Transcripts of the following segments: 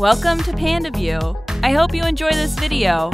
Welcome to Panda View. I hope you enjoy this video.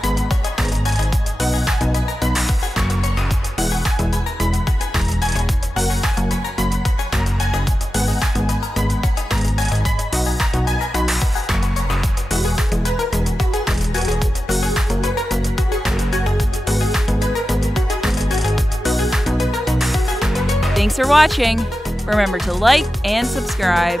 Thanks for watching. Remember to like and subscribe.